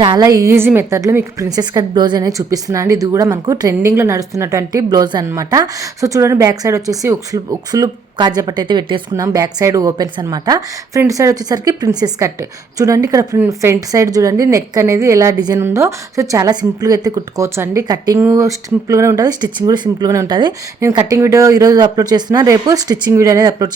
చాలా ఈజీ మెథడ్లో మీకు ప్రిన్సెస్ కట్ బ్లౌజ్ అనేది చూపిస్తున్నాను అండి. ఇది కూడా మనకు ట్రెండింగ్లో నడుస్తున్నటువంటి బ్లౌజ్ అనమాట సో చూడండి బ్యాక్ సైడ్ వచ్చేసి ఉక్సులు ఉక్సులు కాజాపట్టి అయితే పెట్టేసుకున్నాం. బ్యాక్ సైడ్ ఓపెన్స్ అనమాట ఫ్రంట్ సైడ్ వచ్చేసరికి ప్రిన్సెస్ కట్. చూడండి ఇక్కడ ఫ్రంట్ సైడ్ చూడండి నెక్ అనేది ఎలా డిజైన్ ఉందో. సో చాలా సింపుల్గా అయితే కుట్టుకోవచ్చు అండి. కటింగ్ సింపుల్గానే ఉంటుంది స్టిచ్చింగ్ కూడా సింపుల్గానే ఉంటుంది. నేను కటింగ్ వీడియో ఈరోజు అప్లోడ్ చేస్తున్నా. రేపు స్టిచ్చింగ్ వీడియో అనేది అప్లోడ్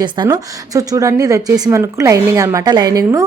చేస్తాను. సో చూడండి ఇది వచ్చేసి మనకు లైనింగ్ అనమాట లైనింగ్ను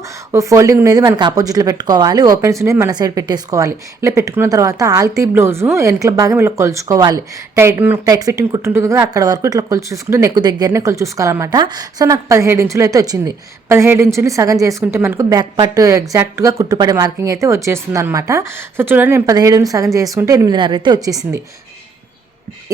ఫోల్డింగ్ అనేది మనకు ఆపోజిట్లో పెట్టుకోవాలి. ఓపెన్స్ అనేది మన సైడ్ పెట్టేసుకోవాలి. ఇలా పెట్టుకున్న తర్వాత ఆల్తీ బ్లౌజు వెనకల భాగం ఇలా కొలుచుకోవాలి. టైట్ మనకు టైట్ ఫిట్టింగ్ కుట్టుంటుంది కదా అక్కడ వరకు ఇట్లా కొలుచు చూసుకుంటే నెక్ దగ్గరనే కొలుచు చూసుకోవాలన్నమాట. సో నాకు పదిహేడు ఇంచులు అయితే వచ్చింది. పదిహేడు ఇంచులు సగం చేసుకుంటే మనకు బ్యాక్ పార్ట్ ఎగ్జాక్ట్గా కుట్టుపడే మార్కింగ్ అయితే వచ్చేస్తుంది అనమాట సో చూడండి నేను పదిహేడు సగం చేసుకుంటే ఎనిమిదిన్నర అయితే వచ్చేసింది.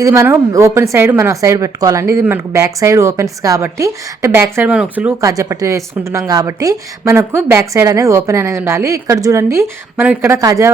ఇది మనం ఓపెన్ సైడ్ మనం సైడ్ పెట్టుకోవాలండి. ఇది మనకు బ్యాక్ సైడ్ ఓపెన్స్ కాబట్టి అంటే బ్యాక్ సైడ్ మనం ఉక్సులు కాజా పట్టి వేసుకుంటున్నాం కాబట్టి మనకు బ్యాక్ సైడ్ అనేది ఓపెన్ అనేది ఉండాలి. ఇక్కడ చూడండి మనం ఇక్కడ కాజా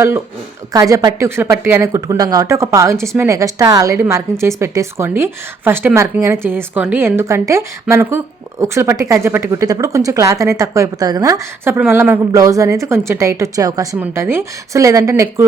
కాజా పట్టి ఉక్షల పట్టి అనేది కుట్టుకుంటాం కాబట్టి ఒక పావు ఇంచెస్ మీద ఎక్స్ట్రా ఆల్రెడీ మార్కింగ్ చేసి పెట్టేసుకోండి. ఫస్ట్ మార్కింగ్ అనేది చేసుకోండి ఎందుకంటే మనకు ఉక్షల పట్టి కాజా పట్టి కుట్టేటప్పుడు కొంచెం క్లాత్ అనేది తక్కువ అయిపోతుంది కదా. సో అప్పుడు మళ్ళీ మనకు బ్లౌజ్ అనేది కొంచెం టైట్ వచ్చే అవకాశం ఉంటుంది. సో లేదంటే నెక్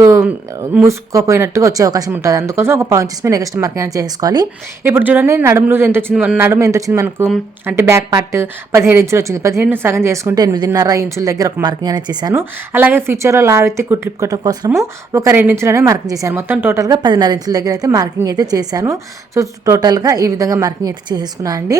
మూసుకోపోయినట్టుగా వచ్చే అవకాశం ఉంటుంది. అందుకోసం ఒక పావు ఇంచెస్ మీద ఎక్స్ట్రా మార్కింగ్ అనేది చేసుకోవాలి ఇప్పుడు చూడండి నడుము లూజ్ ఎంత వచ్చింది? మన- నడుము ఎంత వచ్చింది మనకు? అంటే బ్యాక్ పార్ట్ పదిహేడు ఇంచులు వచ్చింది. పదిహేడు సగం చేసుకుంటే ఎనిమిదిన్నర ఇంచుల దగ్గర ఒక మార్కింగ్ అనేది చేశాను. అలాగే ఫ్యూచర్లో లావెత్తి కుట్లిప్పుకోవటం కోసము ఒక రెండు ఇంచులనే మార్కింగ్ చేశాను. మొత్తం టోటల్గా పదిన్నర ఇంచుల దగ్గర అయితే మార్కింగ్ అయితే చేశాను. సో టోటల్గా ఈ విధంగా మార్కింగ్ అయితే చేసేసుకున్నాను అండి.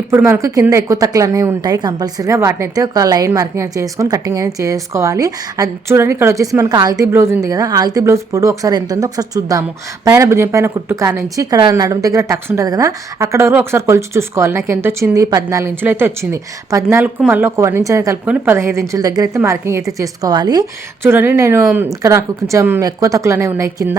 ఇప్పుడు మనకు కింద ఎక్కువ తక్కువలు అనేవి ఉంటాయి కంపల్సరీగా. వాటిని అయితే ఒక లైన్ మార్కింగ్ అయితే చేసుకొని కటింగ్ అనేది చేసుకోవాలి. అది చూడండి ఇక్కడ వచ్చేసి మనకు ఆల్తీ బ్లౌజ్ ఉంది కదా. ఆల్తీ బ్లౌజ్ పొడు ఒకసారి ఎంత ఉందో ఒకసారి చూద్దాము. పైన భుజం పైన కుట్టు కానించి ఇక్కడ నడుము దగ్గర టక్స్ ఉంటుంది కదా అక్కడ వరకు ఒకసారి కొలిచి చూసుకోవాలి. నాకు ఎంత వచ్చింది? పద్నాలుగు ఇంచులు అయితే వచ్చింది. పద్నాలుగుకు మళ్ళీ ఒక వన్ ఇంచ్ అనేది కలుపుకొని పదహైదు ఇంచుల దగ్గర అయితే మార్కింగ్ అయితే చేసుకోవాలి. చూడండి నేను ఇక్కడ నాకు కొంచెం ఎక్కువ తక్కువలు అనేవి ఉన్నాయి కింద.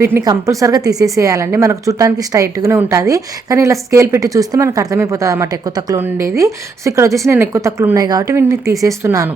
వీటిని కంపల్సరీగా తీసేసేయాలండి. మనకు చూడటానికి స్ట్రైట్గానే ఉంటుంది. కానీ ఇలా స్కేల్ పెట్టి చూస్తే మనకు అర్థమైపోతుంది అనమాట ఎక్కువ తక్కువ ఉండేది. సో ఇక్కడ వచ్చేసి నేను ఎక్కువ తక్కువ ఉన్నాయి కాబట్టి వీటిని తీసేస్తున్నాను.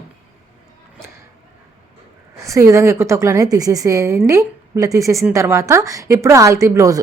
సో ఈ విధంగా ఎక్కువ తక్కువ అనేది తీసేసేయండి. ఇలా తీసేసిన తర్వాత ఇప్పుడు ఆల్తీ బ్లౌజ్.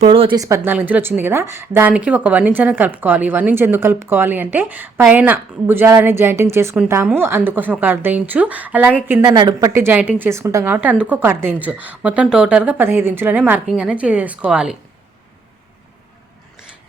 పొడవు వచ్చేసి పద్నాలుగు ఇంచులు వచ్చింది కదా. దానికి ఒక వన్ ఇంచ్ అనేది కలుపుకోవాలి. వన్ ఇంచ్ ఎందుకు కలుపుకోవాలి అంటే పైన భుజాలు అనేది జాయింటింగ్ చేసుకుంటాము. అందుకోసం ఒక అర్ధ ఇంచు. అలాగే కింద నడుపు పట్టి జాయింటింగ్ చేసుకుంటాం కాబట్టి అందుకు ఒక అర్ధ ఇంచు. మొత్తం టోటల్గా పదహైదు ఇంచులు అనే మార్కింగ్ అనేది చేసుకోవాలి.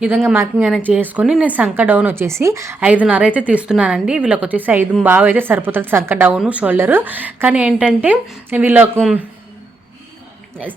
ఈ విధంగా మార్కింగ్ అనేది చేసుకొని నేను సంక డౌన్ వచ్చేసి ఐదున్నర అయితే తీస్తున్నానండి. వీళ్ళకి వచ్చేసి ఐదు బాగా అయితే సరిపోతుంది సంక డౌన్ షోల్డరు కానీ ఏంటంటే వీళ్ళకు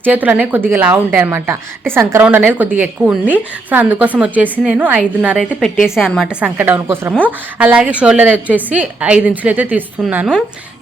చేతులు అనేవి కొద్దిగా లా ఉంటాయి అనమాట అంటే సంక్రౌండ్ అనేది కొద్దిగా ఎక్కువ ఉంది. సో అందుకోసం వచ్చేసి నేను ఐదున్నర అయితే పెట్టేసాను అనమాట సంక డౌన్ కోసము. అలాగే షోల్డర్ వచ్చేసి ఐదు ఇంచులు అయితే తీసుకున్నాను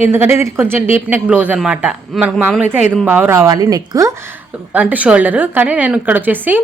ఎందుకంటే ఇది కొంచెం డీప్ నెక్ బ్లౌజ్ అనమాట మనకు మామూలుగా అయితే ఐదు బావు రావాలి నెక్ అంటే షోల్డర్ కానీ నేను ఇక్కడ వచ్చేసి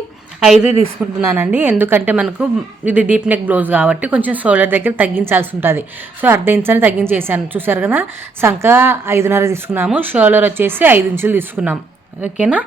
ఐదు తీసుకుంటున్నానండి. ఎందుకంటే మనకు ఇది డీప్ నెక్ బ్లౌజ్ కాబట్టి కొంచెం షోల్డర్ దగ్గర తగ్గించాల్సి ఉంటుంది. సో అర్ధ ఇంచని తగ్గించేసాను చూసారు కదా? సంక ఐదున్నర తీసుకున్నాము. షోల్డర్ వచ్చేసి ఐదు ఇంచులు తీసుకున్నాం. ఓకేనా?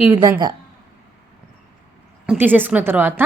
ఈ విధంగా తీసేసుకున్న తర్వాత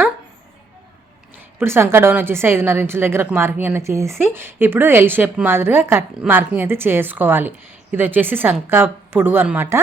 ఇప్పుడు సంక డౌన్ వచ్చేసి ఐదున్నర ఇంచుల దగ్గర ఒక మార్కింగ్ అనేది చేసి ఇప్పుడు ఎల్ షేప్ మాదిరిగా కట్ మార్కింగ్ అయితే చేసుకోవాలి. ఇది వచ్చేసి సంక పొడువు అనమాట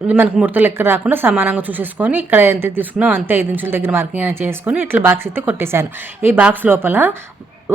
మనకు ముడతలు ఎక్కడ రాకుండా సమానంగా చూసేసుకొని ఇక్కడ ఎంత తీసుకున్నాం అంతే ఐదు ఇంచుల దగ్గర మార్కింగ్ అయినా చేసుకొని ఇట్లా బాక్స్ అయితే కొట్టేశాను. ఈ బాక్స్ లోపల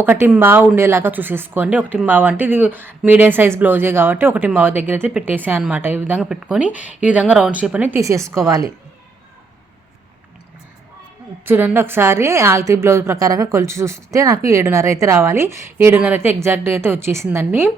ఒకటి బావ ఉండేలాగా చూసేసుకోండి. ఒకటి బావ అంటే ఇది మీడియం సైజ్ బ్లౌజే కాబట్టి ఒకటి బావ దగ్గర అయితే పెట్టేసాను అనమాట ఈ విధంగా పెట్టుకొని ఈ విధంగా రౌండ్ షేప్ అనేది తీసేసుకోవాలి. చూడండి ఒకసారి ఆల్తీ బ్లౌజ్ ప్రకారంగా కొలిచి చూస్తే నాకు ఏడున్నర అయితే రావాలి. ఏడున్నర అయితే ఎగ్జాక్ట్ అయితే వచ్చేసిందండి.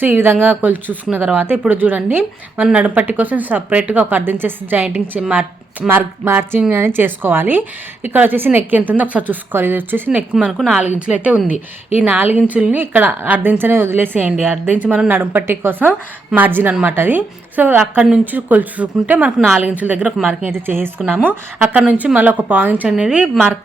సో ఈ విధంగా కొలిచి చూసుకున్న తర్వాత ఇప్పుడు చూడండి మన నడుపట్టి కోసం సపరేట్గా ఒక అర్థం చేసి జాయింటింగ్ చే- మార్ మార్ మార్చింగ్ అనేది చేసుకోవాలి. ఇక్కడ వచ్చేసి నెక్ ఎంత ఉందో ఒకసారి చూసుకోవాలి. ఇది వచ్చేసి నెక్ మనకు నాలుగు ఇంచులు అయితే ఉంది. ఈ నాలుగు ఇంచుల్ని ఇక్కడ అర్ధించనే వదిలేసేయండి. అర్ధించి మనం నడుంపట్టి కోసం మార్జిన్ అనమాట అది. సో అక్కడ నుంచి కొలుచుకుంటే మనకు నాలుగు ఇంచుల దగ్గర ఒక మార్కింగ్ అయితే చేసుకున్నాము అక్కడ నుంచి మళ్ళీ ఒక పావు ఇంచ్ అనేది మార్క్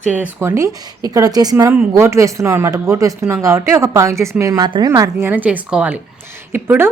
చేసుకోండి. ఇక్కడ వచ్చేసి మనం గోట్ వేస్తున్నాం అనమాట గోట్ వేస్తున్నాం కాబట్టి ఒక పావు ఇంచెస్ మీద మాత్రమే మార్కింగ్ అనేది చేసుకోవాలి. ఇప్పుడు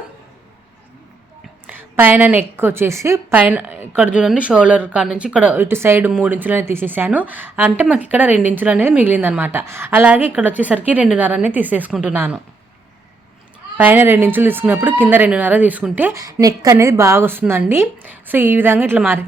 పైన నెక్ వచ్చేసి పైన ఇక్కడ చూడండి షోల్డర్ కాడ నుంచి ఇక్కడ ఇటు సైడ్ మూడు ఇంచులు అనేది తీసేసాను. అంటే మాకు ఇక్కడ రెండు ఇంచులు అనేది మిగిలిందనమాట అలాగే ఇక్కడ వచ్చేసరికి రెండున్నర అనేది తీసేసుకుంటున్నాను. పైన రెండు ఇంచులు తీసుకున్నప్పుడు కింద రెండున్నర తీసుకుంటే నెక్ అనేది బాగా వస్తుందండి. సో ఈ విధంగా ఇట్లా మార్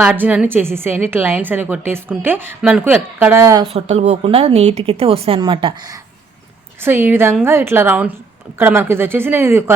మార్జిన్ అన్ని చేసేసేయండి. ఇట్లా లైన్స్ అని కొట్టేసుకుంటే మనకు ఎక్కడ సొట్టలు పోకుండా నీట్గా అయితే వస్తాయి అనమాట సో ఈ విధంగా ఇట్లా రౌండ్ ఇక్కడ మనకి ఇది వచ్చేసి నేను ఇది ఒక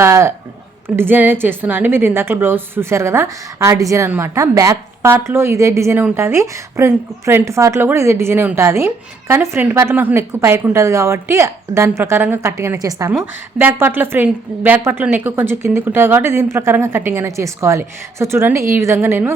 డిజైన్ అనేది చేస్తున్నాను అండి. మీరు ఇందాక బ్లౌజ్ చూసారు కదా ఆ డిజైన్ అనమాట బ్యాక్ పార్ట్లో ఇదే డిజైన్ ఉంటుంది ఫ్రంట్ ఫ్రంట్ పార్ట్లో కూడా ఇదే డిజైన్ ఉంటుంది. కానీ ఫ్రంట్ పార్ట్లో మనకు నెక్ పైకి ఉంటుంది కాబట్టి దాని ప్రకారంగా కటింగ్ అనేది చేస్తాము. బ్యాక్ పార్ట్లో ఫ్రంట్ బ్యాక్ పార్ట్లో నెక్ కొంచెం కిందికి ఉంటుంది కాబట్టి దీని ప్రకారంగా కటింగ్ అనేది చేసుకోవాలి. సో చూడండి ఈ విధంగా నేను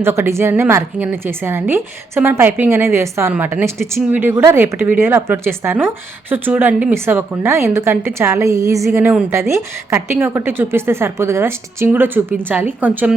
ఇదొక డిజైన్ అనేది మార్కింగ్ అనేది చేశానండి. సో మనం పైపింగ్ అనేది వేస్తాం అనమాట నేను స్టిచ్చింగ్ వీడియో కూడా రేపటి వీడియోలో అప్లోడ్ చేస్తాను. సో చూడండి మిస్ అవ్వకుండా ఎందుకంటే చాలా ఈజీగానే ఉంటుంది. కటింగ్ ఒకటి చూపిస్తే సరిపోదు కదా స్టిచ్చింగ్ కూడా చూపించాలి. కొంచెం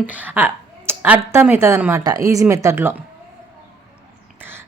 అర్థమవుతుంది అనమాట ఈజీ మెథడ్లో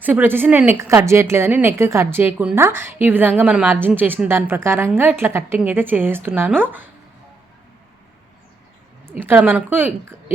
సో ఇప్పుడు వచ్చేసి నేను నెక్ కట్ చేయట్లేదని నెక్ కట్ చేయకుండా ఈ విధంగా మనం మార్జిన్ చేసిన దాని ప్రకారంగా ఇట్లా కట్టింగ్ అయితే చేస్తున్నాను. ఇక్కడ మనకు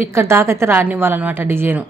ఇక్కడ దాకా అయితే రానివ్వాలన్నమాట డిజైను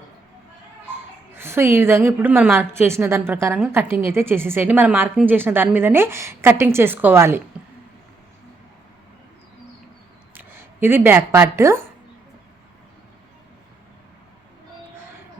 సో ఈ విధంగా ఇప్పుడు మనం మార్క్ చేసిన దాని ప్రకారంగా కటింగ్ అయితే చేసేసేయండి. మనం మార్కింగ్ చేసిన దాని మీదనే కటింగ్ చేసుకోవాలి. ఇది బ్యాక్ పార్ట్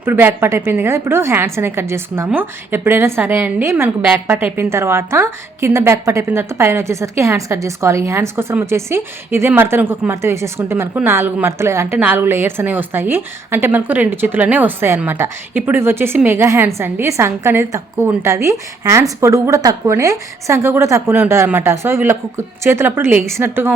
ఇప్పుడు బ్యాక్ పార్ట్ అయిపోయింది కదా ఇప్పుడు హ్యాండ్స్ అనేవి కట్ చేసుకుందాము. ఎప్పుడైనా సరే అండి మనకు బ్యాక్ పార్ట్ అయిపోయిన తర్వాత కింద బ్యాక్ పార్ట్ అయిపోయిన తర్వాత పైన వచ్చేసరికి హ్యాండ్స్ కట్ చేసుకోవాలి. ఈ హ్యాండ్స్ కోసం వచ్చేసి ఇదే మడతలు ఇంకొక మడత వేసేసుకుంటే మనకు నాలుగు మడతలు అంటే నాలుగు లేయర్స్ అనేవి వస్తాయి. అంటే మనకు రెండు చేతులు అనేవి వస్తాయి అనమాట ఇప్పుడు ఇవి వచ్చేసి మెగా హ్యాండ్స్ అండి. సంఖ అనేది తక్కువ ఉంటుంది. హ్యాండ్స్ పొడుగు కూడా తక్కువనే సంఖ కూడా తక్కువనే ఉంటుంది అనమాట సో వీళ్ళకు చేతులు అప్పుడు లెగిసినట్టుగా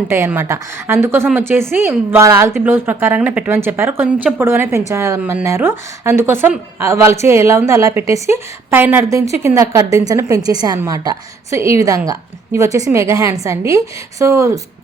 ఉంటాయి అనమాట అందుకోసం వచ్చేసి వాళ్ళ ఆల్తి బ్లౌజ్ ప్రకారంగానే పెట్టమని చెప్పారు. కొంచెం పొడవునే పెంచమన్నారు. అందుకోసం వాళ్ళ చే ఎలా ఉందో అలా పెట్టేసి పైన అర్ధించు కింద అర్ధించని అని పెంచేసాను అనమాట సో ఈ విధంగా. ఇవి వచ్చేసి మెగా హ్యాండ్స్ అండి. సో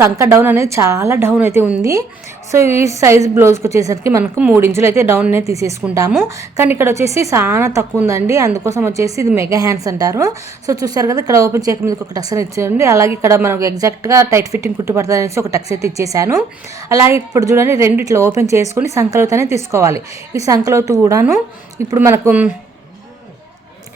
సంక డౌన్ అనేది చాలా డౌన్ అయితే ఉంది. సో ఈ సైజ్ బ్లౌజ్కి వచ్చేసరికి మనకు మూడించులు అయితే డౌన్ అనేది తీసేసుకుంటాము. కానీ ఇక్కడ వచ్చేసి చాలా తక్కువ ఉందండి. అందుకోసం వచ్చేసి ఇది మెగా హ్యాండ్స్ అంటారు. సో చూసారు కదా ఇక్కడ ఓపెన్ చేయక మీద ఒక టక్స్ అని ఇచ్చేయండి. అలాగే ఇక్కడ మనకు ఎగ్జాక్ట్గా టైట్ ఫిట్టింగ్ కుట్టు పడుతుంది అనేసి ఒక టక్స్ అయితే ఇచ్చేసాను. అలాగే ఇప్పుడు చూడండి రెండు ఇట్లా ఓపెన్ చేసుకొని సంకలోతనే తీసుకోవాలి. ఈ సంకలోతు కూడాను. ఇప్పుడు మనకు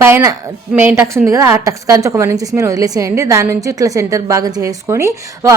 పైన మెయిన్ టక్స్ ఉంది కదా ఆ టక్స్ కానీ ఒక వన్ ఇంచెస్ మీద వదిలేసేయండి. దాని నుంచి ఇట్లా సెంటర్ భాగం చేసుకొని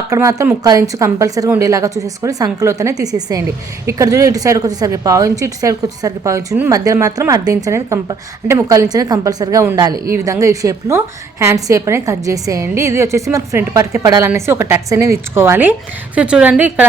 అక్కడ మాత్రం ముక్కాలు ఇంచు కంపల్సరీగా ఉండేలాగా చూసేసుకొని సంకలోతోనే తీసేసేయండి. ఇక్కడ చూడండి ఇటు సైడ్కి వచ్చేసరికి పావు ఇంచు ఇటు సైడ్కి వచ్చేసరికి పావు ఇంచు మధ్యలో మాత్రం అర్ధ ఇంచు అనేది అంటే ముక్కాలు ఇంచు అనేది కంపల్సరీగా ఉండాలి. ఈ విధంగా ఈ షేప్లో హ్యాండ్ షేప్ అనేది కట్ చేసేయండి. ఇది వచ్చేసి మనకు ఫ్రంట్ పార్ట్కి పడాలనేసి ఒక టక్స్ అనేది ఇచ్చుకోవాలి. సో చూడండి ఇక్కడ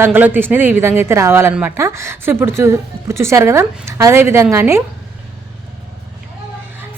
రంగులో తీసినది ఈ విధంగా అయితే రావాలన్నమాట. సో ఇప్పుడు చూ ఇప్పుడు చూశారు కదా? అదే విధంగానే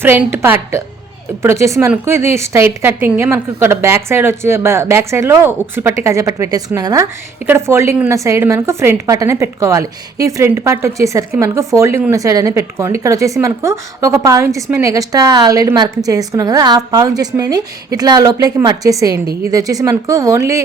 ఫ్రంట్ పార్ట్. ఇప్పుడు వచ్చేసి మనకు ఇది స్ట్రైట్ కట్టింగే. మనకు ఇక్కడ బ్యాక్ సైడ్ వచ్చే బ్యాక్ సైడ్లో ఉక్సులు పట్టి కజా పట్టి పెట్టేసుకున్నాం కదా? ఇక్కడ ఫోల్డింగ్ ఉన్న సైడ్ మనకు ఫ్రంట్ పార్ట్ అనే పెట్టుకోవాలి. ఈ ఫ్రంట్ పార్ట్ వచ్చేసరికి మనకు ఫోల్డింగ్ ఉన్న సైడ్ అనే పెట్టుకోండి. ఇక్కడ వచ్చేసి మనకు ఒక పావు ఇంచెస్ మీద ఎక్స్ట్రా ఆల్రెడీ మార్కింగ్ చేసుకున్నాం కదా? ఆ పావు ఇంచెస్ మీద ఇట్లా లోపలికి మర్చేసేయండి. ఇది వచ్చేసి మనకు ఓన్లీ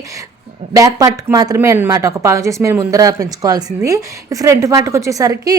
బ్యాక్ పార్ట్కి మాత్రమే అనమాట ఒక పావు చేసి మీరు ముందర పెంచుకోవాల్సింది. ఈ ఫ్రంట్ పార్ట్కి వచ్చేసరికి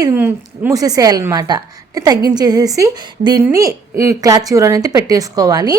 మూసేసేయాలన్నమాట. అంటే తగ్గించేసేసి దీన్ని ఈ క్లాత్ చివర అనేది పెట్టేసుకోవాలి.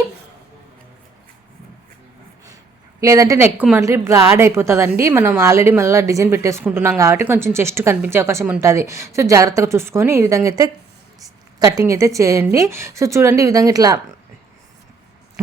లేదంటే నెక్ మళ్ళీ బ్రాడ్ అయిపోతుందండి. మనం ఆల్రెడీ మళ్ళీ డిజైన్ పెట్టేసుకుంటున్నాం కాబట్టి కొంచెం చెస్ట్ కనిపించే అవకాశం ఉంటుంది. సో జాగ్రత్తగా చూసుకొని ఈ విధంగా అయితే కటింగ్ అయితే చేయండి. సో చూడండి ఈ విధంగా ఇట్లా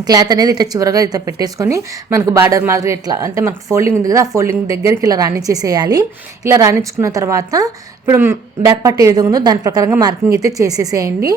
క్లాత్ అనేది ఇట్లా చివరగా ఇట్లా పెట్టేసుకొని మనకు బార్డర్ మాదిరి ఇట్లా అంటే మనకు ఫోల్డింగ్ ఉంది కదా ఆ ఫోల్డింగ్ దగ్గరికి ఇలా రాణించేసేయాలి. ఇలా రాణించుకున్న తర్వాత ఇప్పుడు బ్యాక్ పార్ట్ ఏ విధంగా ఉందో దాని ప్రకారంగా మార్కింగ్ అయితే చేసేసేయండి.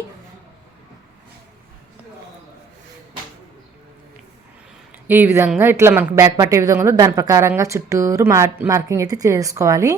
ఈ విధంగా ఇట్లా మనకు బ్యాక్ పార్ట్ ఏ విధంగా ఉందో దాని ప్రకారంగా చుట్టూరు మార్ మార్కింగ్ అయితే చేసుకోవాలి.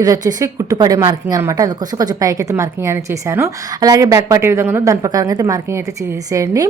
ఇది వచ్చేసి కుట్టుపడే మార్కింగ్ అనమాట అందుకోసం కొంచెం పైకి అయితే మార్కింగ్ అనేది చేశాను. అలాగే బ్యాక్ పార్ట్ ఏ విధంగా ఉందో దాని ప్రకారంగా అయితే మార్కింగ్ అయితే చేసేయండి.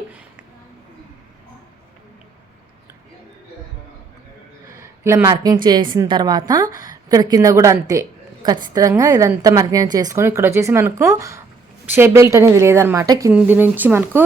ఇలా మార్కింగ్ చేసిన తర్వాత ఇక్కడ కింద కూడా అంతే. ఖచ్చితంగా ఇదంతా మార్కింగ్ అనేది చేసుకొని ఇక్కడ వచ్చేసి మనకు షేప్ బెల్ట్ అనేది లేదనమాట కింది నుంచి మనకు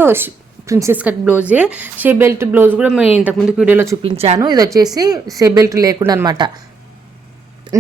ప్రిన్సెస్ కట్ బ్లౌజే. షేప్ బెల్ట్ బ్లౌజ్ కూడా మేము ఇంతకుముందు వీడియోలో చూపించాను. ఇది వచ్చేసి షేప్ బెల్ట్ లేకుండా అనమాట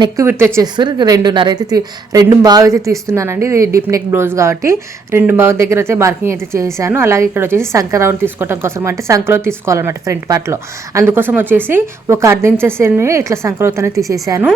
నెక్ విత్ వచ్చేస్తారు రెండున్నర అయితే తీ రెండు బావ అయితే తీస్తున్నానండి. ఇది డీప్ నెక్ బ్లౌజ్ కాబట్టి రెండు బావ దగ్గర అయితే మార్కింగ్ అయితే చేశాను. అలాగే ఇక్కడ వచ్చేసి సంఖ రౌండ్ తీసుకోవడం కోసం అంటే సంఖలో తీసుకోవాలన్నమాట ఫ్రంట్ పార్ట్లో అందుకోసం వచ్చేసి ఒక అర్ధ ఇంచెస్ ఇట్లా సంకలోతోనే తీసేసాను.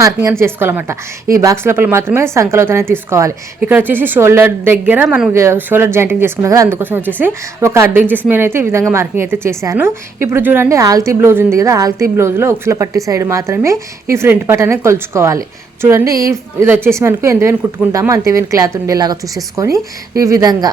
మార్కింగ్ అని చేసుకోవాలన్నమాట. ఈ బాక్స్ లోపల మాత్రమే సంకలతోనే తీసుకోవాలి. ఇక్కడ వచ్చేసి షోల్డర్ దగ్గర మనం షోల్డర్ జాయింటింగ్ చేసుకున్నాం కదా అందుకోసం వచ్చేసి ఒక అర్ధ ఇంచెస్ మీద అయితే ఈ విధంగా మార్కింగ్ అయితే చేశాను. ఇప్పుడు చూడండి ఆల్తీ బ్లౌజ్ ఉంది కదా ఆల్తీ బ్లౌజ్లో ఉక్సుల పట్టి సైడ్ మాత్రమే ఈ ఫ్రంట్ పార్ట్ అనేది కొలుచుకోవాలి. చూడండి ఈ ఇది వచ్చేసి మనకు ఎంతవైనా కుట్టుకుంటామో అంతవైన క్లాత్ ఉండేలాగా చూసేసుకొని ఈ విధంగా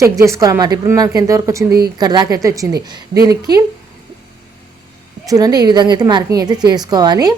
చెక్ చేసుకోవాలన్నమాట. ఇప్పుడు మనకి ఎంతవరకు వచ్చింది ఇక్కడ దాకా అయితే వచ్చింది. దీనికి చూడండి ఈ విధంగా అయితే మార్కింగ్ అయితే చేసుకోవాలి.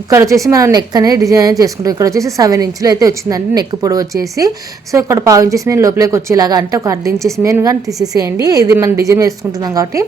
ఇక్కడ వచ్చేసి మనం నెక్ అనేది డిజైన్ అనేది చేసుకుంటాం. ఇక్కడ వచ్చేసి సెవెన్ ఇంచులు అయితే వచ్చిందండి. నెక్ పొడవు వచ్చేసి. సో ఇక్కడ పావు ఇంచెస్ మీద లోపలికి వచ్చేలాగా అంటే ఒక అర్ధ ఇంచెస్ మీద కానీ తీసేసేయండి. ఇది మనం డిజైన్ వేసుకుంటున్నాం కాబట్టి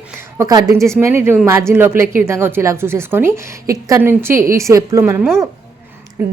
ఒక అర్ధ ఇంచెస్ మీద మార్జిన్ లోపలికి ఈ విధంగా వచ్చేలాగా చూసేసుకొని ఇక్కడ నుంచి ఈ షేప్లో మనము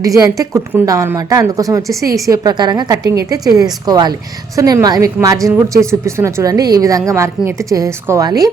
డిజైన్ అయితే కుట్టుకుంటాం అనమాట అందుకోసం వచ్చేసి ఈ షేప్ ప్రకారంగా కటింగ్ అయితే చేసుకోవాలి సో నేను మీకు మార్జిన్ కూడా చేసి చూపిస్తున్నా చూడండి. ఈ విధంగా మార్కింగ్ అయితే చేసుకోవాలి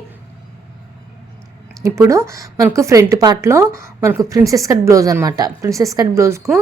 ఇప్పుడు మనకు ఫ్రంట్ పార్ట్లో మనకు ప్రిన్సెస్ కట్ బ్లౌజ్ అనమాట ప్రిన్సెస్ కట్ బ్లౌజ్కు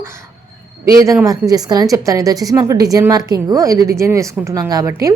ఏ విధంగా మార్కింగ్ చేసుకోవాలని చెప్తాను. ఇది వచ్చేసి మనకు డిజైన్ మార్కింగ్. ఇది డిజైన్ వేసుకుంటున్నాం కాబట్టి.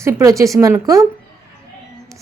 సో ఇప్పుడు వచ్చేసి మనకు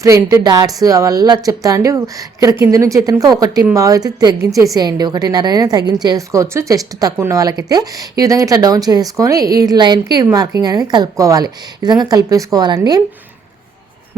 ఫ్రంట్ డాట్స్ అవల్ల చెప్తానండి ఇక్కడ కింద నుంచి అయితే కనుక ఒకటి బాగా అయితే తగ్గించేసేయండి. ఒకటిన్నర అయినా తగ్గించేసుకోవచ్చు. చెస్ట్ తక్కువ ఉన్న వాళ్ళకైతే ఈ విధంగా ఇట్లా డౌన్ చేసుకొని ఈ లైన్కి మార్కింగ్ అనేది కలుపుకోవాలి. ఈ విధంగా కలిపేసుకోవాలండి.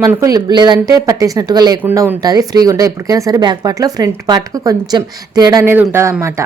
మనకు లేదంటే పట్టేసినట్టుగా లేకుండా ఉంటుంది ఫ్రీగా ఉంటుంది. ఎప్పటికైనా సరే బ్యాక్ పార్ట్లో ఫ్రంట్ పార్ట్కు కొంచెం తేడా అనేది ఉంటుంది అన్నమాట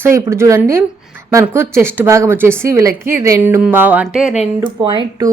సో ఇప్పుడు చూడండి మనకు చెస్ట్ భాగం వచ్చేసి వీళ్ళకి రెండు అంటే రెండు పాయింట్ టూ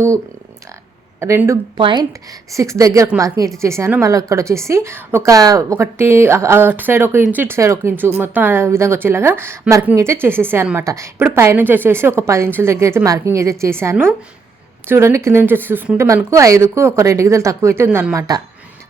రెండు పాయింట్ సిక్స్ దగ్గర ఒక మార్కింగ్ అయితే చేశాను. మళ్ళీ ఇక్కడ వచ్చేసి ఒక ఒకటి అటు సైడ్ ఒక ఇంచు ఇటు సైడ్ ఒక ఇంచు మొత్తం ఆ విధంగా వచ్చేలాగా మార్కింగ్ అయితే చేసేసాను అనమాట ఇప్పుడు పైనుంచి వచ్చేసి ఒక పది ఇంచుల దగ్గర అయితే మార్కింగ్ అయితే చేశాను. చూడండి కింద నుంచి వచ్చి చూసుకుంటే మనకు ఐదుకు ఒక రెండు గిద్దలు తక్కువ అయితే ఉందన్నమాట.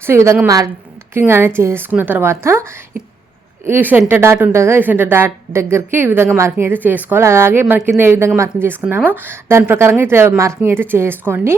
సో ఈ విధంగా మార్కింగ్ అనేది చేసుకున్న తర్వాత ఈ సెంటర్ డాట్ ఉంటుంది కదా ఈ సెంటర్ డాట్ దగ్గరికి ఈ విధంగా మార్కింగ్ అయితే చేసుకోవాలి. అలాగే మన కింద ఏ విధంగా మార్కింగ్ చేసుకున్నామో దాని ప్రకారంగా మార్కింగ్ అయితే చేసుకోండి.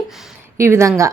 ఈ విధంగా.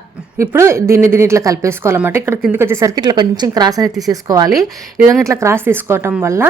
ఇప్పుడు దీన్ని దీన్ని ఇట్లా కలిపేసుకోవాలన్నమాట. ఇక్కడ కిందకి వచ్చేసరికి ఇట్లా కొంచెం క్రాస్ అనేది తీసేసుకోవాలి. ఈ విధంగా ఇట్లా క్రాస్ తీసుకోవటం వల్ల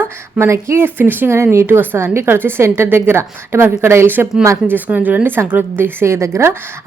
మనకి ఫినిషింగ్ అనేది నీట్గా వస్తుందండి. ఇక్కడ వచ్చి సెంటర్ దగ్గర అంటే మనకి ఇక్కడ ఎల్ షేప్ మార్కింగ్ చేసుకున్నాం చూడండి సంక్రాంతి తీసే దగ్గర.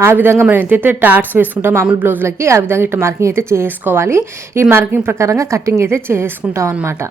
ఆ విధంగా మనం ఎంతైతే టార్ట్స్ వేసుకుంటాం మామూలు బ్లౌజులకి ఆ విధంగా ఇట్లా మార్కింగ్ అయితే చేసుకోవాలి. ఈ మార్కింగ్ ప్రకారంగా కటింగ్ అయితే చేసుకుంటాం అనమాట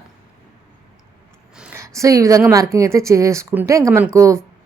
సో ఈ విధంగా మార్కింగ్ అయితే చేసుకుంటే ఇంకా మనకు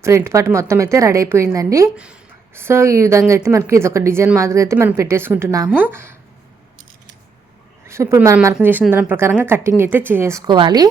ఫ్రంట్ పార్ట్ మొత్తం అయితే రెడీ అయిపోయిందండి. సో ఈ విధంగా అయితే మనకి ఇది ఒక డిజైన్ మాదిరిగా అయితే మనం పెట్టేసుకుంటున్నాము. సో ఇప్పుడు మనం మార్కింగ్ చేసిన దాని ప్రకారంగా కటింగ్ అయితే చేసుకోవాలి.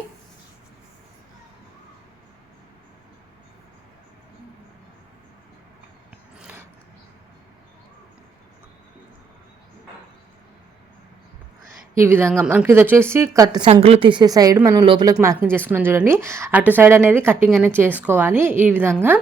ఈ విధంగా మనకి ఇది వచ్చేసి కట్ సంఖ్యలు తీసే సైడ్ మనం లోపలికి మార్కింగ్ చేసుకున్నాం చూడండి. అటు సైడ్ అనేది కటింగ్ అనేది చేసుకోవాలి. ఈ విధంగా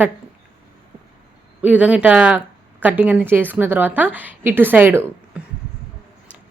కట్ ఈ విధంగా ఇట్లా కటింగ్ అనేది చేసుకున్న తర్వాత ఇటు సైడ్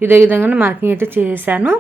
ఇదే విధంగా మార్కింగ్ అయితే చేశాను.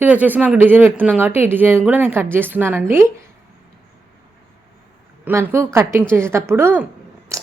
ఇది వచ్చేసి మనకు డిజైన్ పెడుతున్నాం కాబట్టి ఈ డిజైన్ కూడా నేను కట్ చేస్తున్నానండి. మనకు కట్టింగ్ చేసేటప్పుడు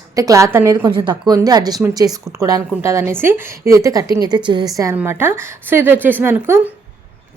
అంటే క్లాత్ అనేది కొంచెం తక్కువ ఉంది అడ్జస్ట్మెంట్ చేసి కుట్టుకోవడానికి ఉంటుంది అనేసి ఇదైతే కటింగ్ అయితే చేసాను అనమాట సో ఇది వచ్చేసి మనకు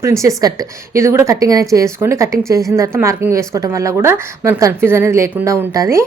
ప్రిన్సెస్ కట్. ఇది కూడా కటింగ్ అనేది చేసుకోండి. కటింగ్ చేసిన తర్వాత మార్కింగ్ వేసుకోవటం వల్ల కూడా మనకు కన్ఫ్యూజ్ అనేది లేకుండా ఉంటుంది.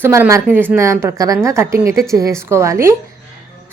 సో మనం మార్కింగ్ చేసిన దాని ప్రకారంగా కటింగ్ అయితే చేసుకోవాలి.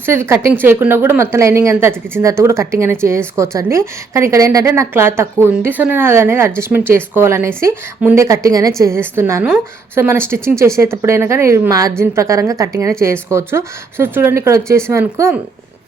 సో ఇది కటింగ్ చేయకుండా కూడా మొత్తం లైనింగ్ అంతా అతికించిన తర్వాత కూడా కటింగ్ అనేది చేసుకోవచ్చు అండి కానీ ఇక్కడ ఏంటంటే నాకు క్లాత్ తక్కువ ఉంది. సో నేను అది అనేది అడ్జస్ట్మెంట్ చేసుకోవాలనేసి ముందే కటింగ్ అనేది చేసేస్తున్నాను. సో మనం స్టిచ్చింగ్ చేసేటప్పుడైనా కానీ మార్జిన్ ప్రకారంగా కటింగ్ అనేది చేసుకోవచ్చు. సో చూడండి ఇక్కడ వచ్చేసి మనకు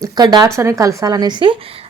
ఇక్కడ డాట్స్ అనేవి కలసాలనేసి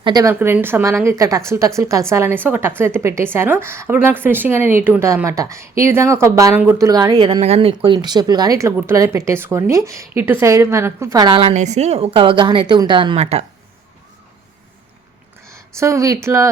అంటే మనకు రెండు సమానంగా ఇక్కడ టక్సులు టక్సులు కలసాలనేసి ఒక టక్స్ అయితే పెట్టేశాను. అప్పుడు మనకు ఫినిషింగ్ అనేది నీట్గా ఉంటుంది అనమాట ఈ విధంగా ఒక బాణం గుర్తులు కానీ ఏదన్నా కానీ ఎక్కువ ఇంటి షేపులు కానీ ఇట్లా గుర్తులు అనేవి పెట్టేసుకోండి. ఇటు సైడ్ మనకు పడాలనేసి ఒక అవగాహన అయితే ఉంటుంది అనమాట సో వీటిలో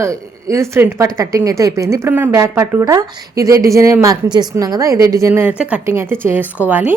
ఇది ఫ్రంట్ పార్ట్ కటింగ్ అయితే అయిపోయింది. ఇప్పుడు మనం బ్యాక్ పార్ట్ కూడా ఇదే డిజైన్ మార్కింగ్ చేసుకున్నాం కదా ఇదే డిజైన్ అయితే కటింగ్ అయితే చేసుకోవాలి.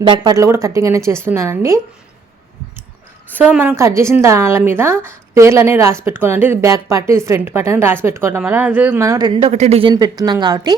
బ్యాక్ పార్ట్లో కూడా కటింగ్ అనేది చేస్తున్నానండి. సో మనం కట్ చేసిన దానాల మీద పేర్లు అనేవి రాసి పెట్టుకోవాలంటే ఇది బ్యాక్ పార్ట్ ఇది ఫ్రంట్ పార్ట్ అని రాసి పెట్టుకోవడం వల్ల అది మనం రెండు ఒకటి డిజైన్ పెట్టున్నాం కాబట్టి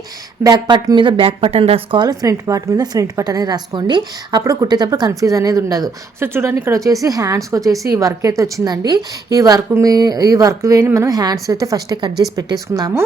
బ్యాక్ పార్ట్ మీద బ్యాక్ పార్ట్ అని రాసుకోవాలి ఫ్రంట్ పార్ట్ మీద ఫ్రంట్ పార్ట్ అనేది రాసుకోండి. అప్పుడు కుట్టేటప్పుడు కన్ఫ్యూజ్ అనేది ఉండదు. సో చూడండి ఇక్కడ వచ్చేసి హ్యాండ్స్కి వచ్చేసి ఈ వర్క్ అయితే వచ్చిందండి. ఈ వర్క్ మీ ఈ వర్క్ వేని మనం హ్యాండ్స్ అయితే ఫస్టే కట్ చేసి పెట్టేసుకుందాము.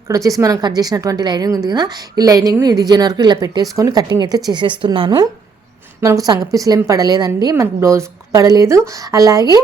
ఇక్కడ వచ్చేసి మనం కట్ చేసినటువంటి లైనింగ్ ఉంది కదా ఈ లైనింగ్ని ఈ డిజైన్ వరకు ఇలా పెట్టేసుకొని కటింగ్ అయితే చేసేస్తున్నాను. మనకు సంగ పీసులు ఏం పడలేదండి మనకు బ్లౌజ్ పడలేదు. అలాగే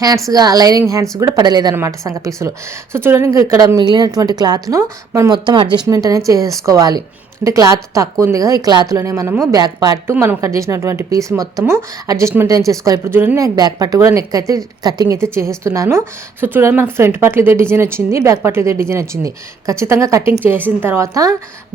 హ్యాండ్స్గా లైనింగ్ హ్యాండ్స్ కూడా పడలేదన్నమాట సంగ పీసులు. సో చూడండి ఇంకా ఇక్కడ మిగిలినటువంటి క్లాత్ను మనం మొత్తం అడ్జస్ట్మెంట్ అనేది చేసేసుకోవాలి అంటే క్లాత్ తక్కువ ఉంది కదా ఈ క్లాత్లోనే మనము బ్యాక్ పార్ట్ మనం కట్ చేసినటువంటి పీస్ మొత్తము అడ్జస్ట్మెంట్ నేను చేసుకోవాలి. ఇప్పుడు చూడండి నేను బ్యాక్ పార్ట్ కూడా నెక్ అయితే కటింగ్ అయితే చేసేస్తున్నాను. సో చూడండి మనకు ఫ్రంట్ పార్ట్లో ఇదే డిజైన్ వచ్చింది బ్యాక్ పార్ట్లో ఇదే డిజైన్ వచ్చింది. ఖచ్చితంగా కటింగ్ చేసిన తర్వాత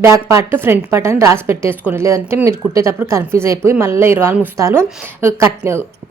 బ్యాక్ పార్ట్ ఫ్రంట్ పార్ట్ అని రాసి పెట్టేసుకోండి. లేదంటే మీరు కుట్టేటప్పుడు కన్ఫ్యూజ్ అయిపోయి మళ్ళీ ఇరవై ముస్తాలు కట్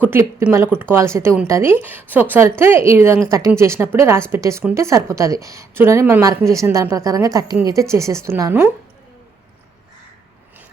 కుట్లు ఇప్పి మళ్ళీ కుట్టుకోవాల్సి అయితే ఉంటుంది. సో ఒకసారి అయితే ఈ విధంగా కటింగ్ చేసినప్పుడే రాసి పెట్టేసుకుంటే సరిపోతుంది. చూడండి మనం మార్కింగ్ చేసిన దాని ప్రకారంగా కటింగ్ అయితే చేసేస్తున్నాను.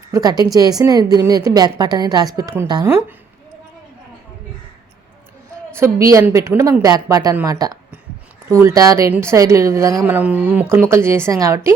ఇప్పుడు కటింగ్ చేసి నేను దీని మీద అయితే బ్యాక్ పార్ట్ అనేది రాసి పెట్టుకుంటాను. సో బి అని పెట్టుకుంటే మనకు బ్యాక్ పార్ట్ అనమాట ఉల్టా రెండు సైడ్లు ఈ విధంగా మనం ముక్కలు ముక్కలు చేసాం కాబట్టి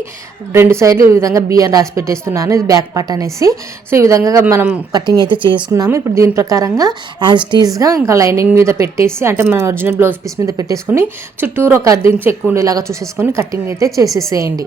రెండు సైడ్లు ఈ విధంగా బి అని రాసి పెట్టేస్తున్నాను. ఇది బ్యాక్ పార్ట్ అనేసి. సో ఈ విధంగా మనం కటింగ్ అయితే చేసుకున్నాము. ఇప్పుడు దీని ప్రకారంగా యాజ్ టీజ్గా ఇంకా లైనింగ్ మీద పెట్టేసి అంటే మనం ఒరిజినల్ బ్లౌజ్ పీస్ మీద పెట్టేసుకుని చుట్టూరు ఒక అర్ధించి ఎక్కువ ఉండేలాగా చూసేసుకొని కటింగ్ అయితే చేసేసేయండి.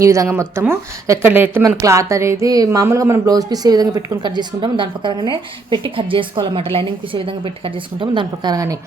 ఈ విధంగా మొత్తము. ఎక్కడైతే మన క్లాత్ అనేది మామూలుగా మనం బ్లౌజ్ పీస్ ఏ విధంగా పెట్టుకొని కట్ చేసుకుంటాము దాని ప్రకారంగానే పెట్టి కట్ చేసుకోవాలన్నమాట. లైనింగ్ పీస్ ఏ విధంగా పెట్టి కట్ చేసుకుంటాము దాని ప్రకారంగానే.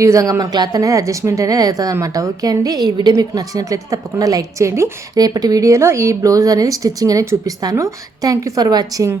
ఈ విధంగా మన క్లాత్ అనేది అడ్జస్ట్మెంట్ అనేది అవుతుంది అనమాట ఓకే అండి. ఈ వీడియో మీకు నచ్చినట్లయితే తప్పకుండా లైక్ చేయండి. రేపటి వీడియోలో ఈ బ్లౌజ్ అనేది స్టిచ్చింగ్ అనేది చూపిస్తాను. Thank you for watching.